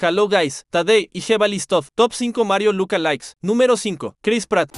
Hello guys, today y Sheva Listov, top 5 Mario Luca likes. Número 5, Chris Pratt.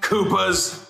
Koopas.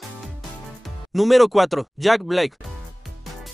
Número 4, Jack Blake.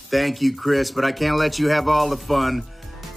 Thank you, Chris, but I can't let you have all the fun.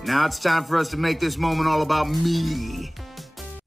Now it's time for us to make this moment all about me.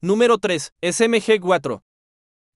Número 3, SMG4.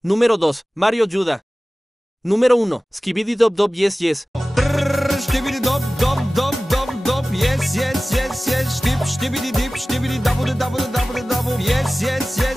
Número 2, Mario Judah. Número 1, Skibidi Dob Dob Yes Yes. Dop dop dop dop yes yes yes yes stib stibidi dip stibidi double double double double yes yes yes